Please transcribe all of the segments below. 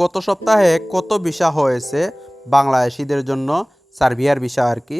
গত সপ্তাহে কত ভিসা হয়েছে বাংলাদেশিদের জন্য? সার্বিয়ার ভিসা আর কি।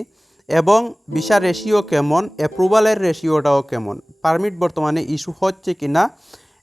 এবং ভিসা রেশিও কেমন? অ্যাপ্রুভালের রেশিওটাও কেমন? পারমিট বর্তমানে ইস্যু হচ্ছে কি না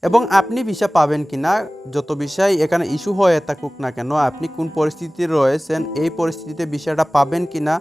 এবং আপনি ভিসা পাবেন কি না যত বিষয় এখানে ইস্যু হয়ে থাকুক না কেন, আপনি কোন পরিস্থিতিতে রয়েছেন, এই পরিস্থিতিতে ভিসাটা পাবেন কি না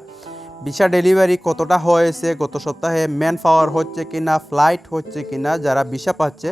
ভিসা ডেলিভারি কতটা হয়েছে? গত সপ্তাহে ম্যান পাওয়ার হচ্ছে কি না ফ্লাইট হচ্ছে কি না যারা ভিসা পাচ্ছে,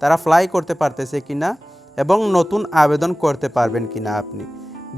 তারা ফ্লাই করতে পারতেছে কি না এবং নতুন আবেদন করতে পারবেন কি না আপনি।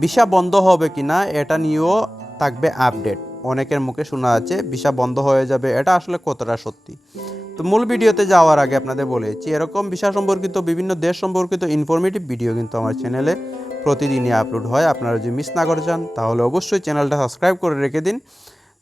ভিসা বন্ধ হবে কি না এটা নিয়েও থাকবে আপডেট। অনেকের মুখে শোনা যাচ্ছে, ভিসা বন্ধ হয়ে যাবে, এটা আসলে কতটা সত্যি? তো মূল ভিডিওতে যাওয়ার আগে আপনাদের বলেছি এরকম ভিসা সম্পর্কিত বিভিন্ন দেশ সম্পর্কিত ইনফরমেটিভ ভিডিও কিন্তু আমার চ্যানেলে প্রতিদিনই আপলোড হয়। আপনারা যদি মিস না করে চান তাহলে অবশ্যই চ্যানেলটা সাবস্ক্রাইব করে রেখে দিন।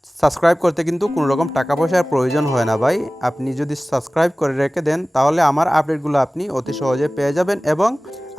সাবস্ক্রাইব করতে কিন্তু কোনো রকম টাকা পয়সার প্রয়োজন হয় না ভাই। আপনি যদি সাবস্ক্রাইব করে রেখে দেন তাহলে আমার আপডেটগুলো আপনি অতি সহজে পেয়ে যাবেন এবং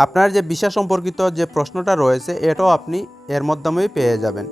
আপনার যে ভিসা সম্পর্কিত যে প্রশ্নটা রয়েছে এটাও আপনি এর মাধ্যমেই পেয়ে যাবেন।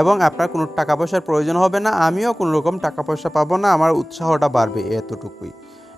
এবং আপনার কোনো টাকা পয়সার প্রয়োজন হবে না আমিও কোনো রকম টাকা পয়সা পাবো না আমার উৎসাহটা বাড়বে এতটুকুই।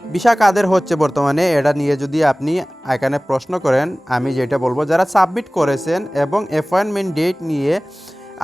ভিসা কাদের হচ্ছে বর্তমানে এটা নিয়ে যদি আপনি এখানে প্রশ্ন করেন আমি যেটা বলব যারা সাবমিট করেছেন এবং অ্যাপয়েন্টমেন্ট ডেট নিয়ে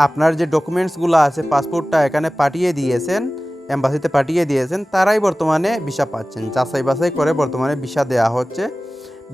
আপনার যে ডকুমেন্টসগুলো আছে পাসপোর্টটা এখানে পাঠিয়ে দিয়েছেন এম্বাসিতে পাঠিয়ে দিয়েছেন, তারাই বর্তমানে ভিসা পাচ্ছেন। যাচাই বাছাই করে বর্তমানে ভিসা দেওয়া হচ্ছে।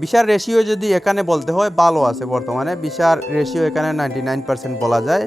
ভিসার রেশিও যদি এখানে বলতে হয়, ভালো আছে বর্তমানে। ভিসার রেশিও এখানে নাইনটি নাইন পার্সেন্ট বলা যায়।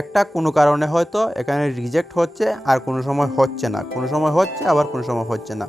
একটা কোনো কারণে হয়তো এখানে রিজেক্ট হচ্ছে, আর কোনো সময় হচ্ছে না। কোনো সময় হচ্ছে, আবার কোনো সময় হচ্ছে না।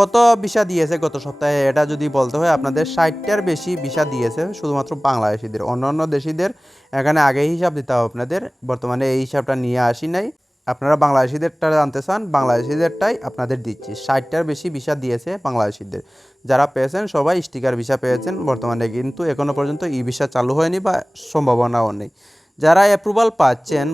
কত ভিসা দিয়েছে গত সপ্তাহে? এটা যদি বলতে হয়, আপনাদের ষাটটার বেশি ভিসা দিয়েছে শুধুমাত্র বাংলাদেশিদের। অন্যান্য দেশিদের এখানে আগে হিসাব দিতে হবে আপনাদের। বর্তমানে এই হিসাবটা নিয়ে আসি নাই। আপনারা বাংলাদেশিদেরটা জানতে চান, বাংলাদেশিদেরটাই আপনাদের দিচ্ছি। ষাটটার বেশি ভিসা দিয়েছে বাংলাদেশিদের। যারা পেয়েছেন, সবাই স্টিকার ভিসা পেয়েছেন। বর্তমানে কিন্তু এখনও পর্যন্ত ই ভিসা চালু হয়নি বা সম্ভাবনাও নেই। যারা অ্যাপ্রুভাল পাচ্ছেন,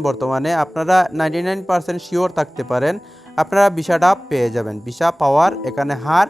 বর্তমানে আপনারা নাইনটি নাইন পার্সেন্ট শিওর থাকতে পারেন। আপনারা ভিসাটা পেয়ে যাবেন। ভিসা পাওয়ার এখানে হার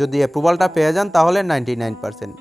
যদি অ্যাপ্রুভালটা পেয়ে যান তাহলে নাইনটি নাইন পার্সেন্ট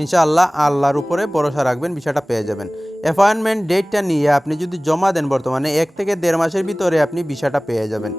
ইনশাআল্লাহ আল্লাহর উপরে ভরসা রাখবেন, ভিসাটা পেয়ে যাবেন। অ্যাপয়েন্টমেন্ট ডেটটা নিয়ে আপনি যদি জমা দেন বর্তমানে, এক থেকে দেড় মাসের ভিতরে আপনি ভিসাটা পেয়ে যাবেন।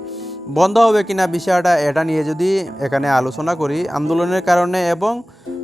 বন্ধ হবে কিনা ভিসাটা, এটা নিয়ে যদি এখানে আলোচনা করি, আন্দোলনের কারণে এবং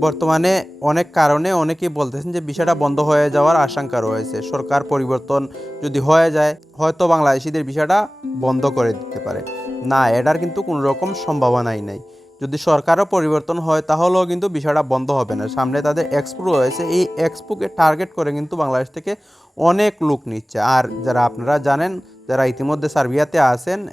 বর্তমানে অনেক কারণে অনেকেই বলতেছেন যে বিষয়টা বন্ধ হয়ে যাওয়ার আশঙ্কা রয়েছে। সরকার পরিবর্তন যদি হয়ে যায়, হয়তো বাংলাদেশিদের বিষয়টা বন্ধ করে দিতে পারে। না, এটার কিন্তু কোনো রকম সম্ভাবনাই নাই। যদি সরকারও পরিবর্তন হয়, তাহলেও কিন্তু বিষয়টা বন্ধ হবে না। সামনে তাদের এক্সপো রয়েছে, এই এক্সপোকে টার্গেট করে কিন্তু বাংলাদেশ থেকে অনেক লোক নিচ্ছে। আর যারা আপনারা জানেন, যারা ইতিমধ্যে সার্বিয়াতে আছেন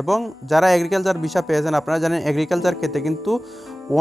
এবং যারা এগ্রিকালচার ভিসা পেয়েছেন, আপনারা জানেন এগ্রিকালচার ক্ষেত্রে কিন্তু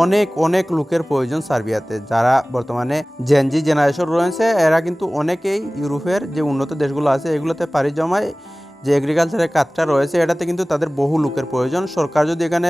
অনেক অনেক লোকের প্রয়োজন সার্বিয়াতে। যারা বর্তমানে জেনজি জেনারেশন রয়েছে, এরা কিন্তু অনেকেই ইউরোপের যে উন্নত দেশগুলো আছে, এগুলোতে পাড়ি জমায়। যে এগ্রিকালচারের কাজটা রয়েছে, এটাতে কিন্তু তাদের বহু লোকের প্রয়োজন। সরকার যদি এখানে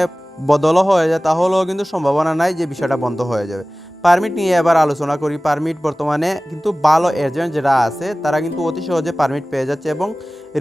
বদলও হয়ে যায়, তাহলেও কিন্তু সম্ভাবনা নাই যে বিষয়টা বন্ধ হয়ে যাবে। পারমিট নিয়ে এবার আলোচনা করি। পারমিট বর্তমানে কিন্তু ভালো এজেন্ট যারা আছে, তারা কিন্তু অতি সহজে পারমিট পেয়ে যাচ্ছে এবং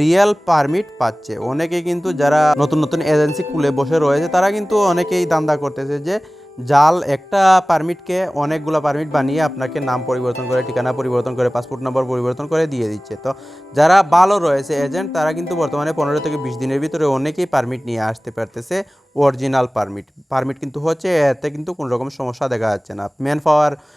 রিয়েল পারমিট পাচ্ছে। অনেকে কিন্তু যারা নতুন নতুন এজেন্সি খুলে বসে রয়েছে, তারা কিন্তু অনেকেই দান্দা করতেছে যে জাল, একটা পারমিটকে অনেকগুলো পারমিট বানিয়ে আপনাকে নাম পরিবর্তন করে, ঠিকানা পরিবর্তন করে, পাসপোর্ট নম্বর পরিবর্তন করে দিয়ে দিচ্ছে। তো যারা ভালো রয়েছে এজেন্ট তারা কিন্তু বর্তমানে পনেরো থেকে বিশ দিনের ভিতরে অনেকেই পারমিট নিয়ে আসতে পারতেছে অরিজিনাল পারমিট পারমিট কিন্তু হচ্ছে, এতে কিন্তু কোনো রকম সমস্যা দেখা যাচ্ছে না। ম্যান পাওয়ার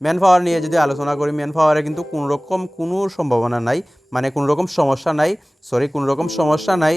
ম্যান পাওয়ার নিয়ে যদি আলোচনা করি ম্যান পাওয়ারে কিন্তু কোনো রকম কোনো সম্ভাবনা নাই মানে কোনো রকম সমস্যা নাই সরি কোনো রকম সমস্যা নাই।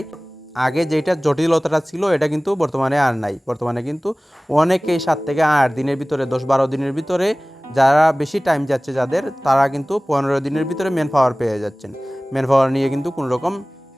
আগে যেটা জটিলতাটা ছিল, এটা কিন্তু বর্তমানে আর নাই। বর্তমানে কিন্তু অনেকেই সাত থেকে আট দিনের ভিতরে, দশ বারো দিনের ভিতরে যারা বেশি টাইম যাচ্ছে যাদের, তারা কিন্তু পনেরো দিনের ভিতরে ম্যান পাওয়ার পেয়ে যাচ্ছেন। ম্যান পাওয়ার নিয়ে কিন্তু কোনো রকম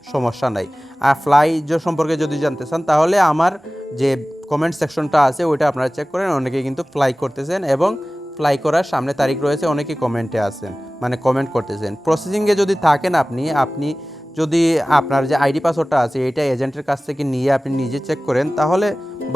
সমস্যা নাই। আর ফ্লাই সম্পর্কে যদি জানতে চান, তাহলে আমার যে কমেন্ট সেকশনটা আছে, ওইটা আপনারা চেক করেন। অনেকেই কিন্তু ফ্লাই করতেছেন এবং ফ্লাই করার সামনে তারিখ রয়েছে অনেকেই কমেন্টে আছেন। মানে কমেন্ট করতেছেন। প্রসেসিংয়ে যদি থাকেন আপনি আপনি যদি আপনার যে আইডি পাসওয়ার্ডটা আছে, এটা এজেন্টের কাছ থেকে নিয়ে আপনি নিজে চেক করেন, তাহলে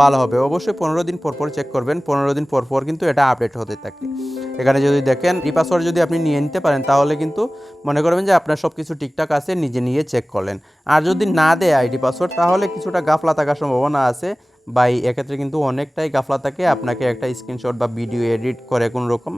ভালো হবে। অবশ্যই পনেরো দিন পর পর চেক করবেন। পনেরো দিন পর পর কিন্তু এটা আপডেট হতে থাকে। এখানে যদি দেখেন ই পাসওয়ার্ড যদি আপনি নিয়ে নিতে পারেন, তাহলে কিন্তু মনে করবেন যে আপনার সব কিছু ঠিকঠাক আছে, নিজে নিয়ে চেক করলেন। আর যদি না দেয় আইডি পাসওয়ার্ড, তাহলে কিছুটা গাফলা থাকার সম্ভাবনা আছে। বা এক্ষেত্রে কিন্তু অনেকটাই গাফলা থাকে, আপনাকে একটা স্ক্রিনশট বা ভিডিও এডিট করে কোন রকম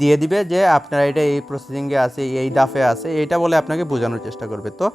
দিয়ে দিবে যে আপনার এটা এই প্রসেসিংয়ে আছে, এই ডাফে আছে, এটা বলে আপনাকে বোঝানোর চেষ্টা করবে। তো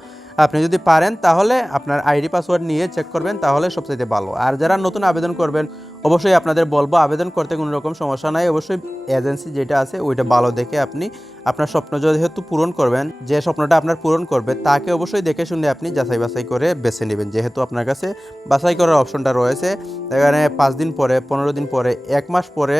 আপনি যদি পারেন তাহলে আপনার আইডি পাসওয়ার্ড নিয়ে চেক করবেন, তাহলে সবচেয়ে ভালো। আর যারা নতুন আবেদন করবেন অবশ্যই আপনাদের বলব, আবেদন করতে কোনো রকম সমস্যা নাই। অবশ্যই এজেন্সি যেটা আছে, ওইটা ভালো দেখে আপনি আপনার স্বপ্ন যেহেতু পূরণ করবেন, যে স্বপ্নটা আপনার পূরণ করবে, তাকে অবশ্যই দেখে শুনে আপনি যাচাই বাছাই করে বেছে নেবেন। যেহেতু আপনার কাছে বাছাই করার অপশনটা রয়েছে, এখানে পাঁচ দিন পরে, পনেরো দিন পরে, এক মাস পরে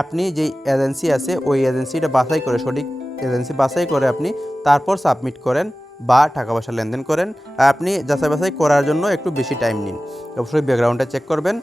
আপনি যেই এজেন্সি আছে, ওই এজেন্সিটা বাছাই করে, সঠিক এজেন্সি বাছাই করে আপনি তারপর সাবমিট করেন বা টাকা পয়সা লেনদেন করেন। আপনি যাচাই বাছাই করার জন্য একটু বেশি টাইম নিন। অবশ্যই ব্যাকগ্রাউন্ডটা চেক করবেন।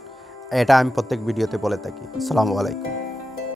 এটা আমি প্রত্যেক ভিডিওতে বলে থাকি। আসসালামু আলাইকুম।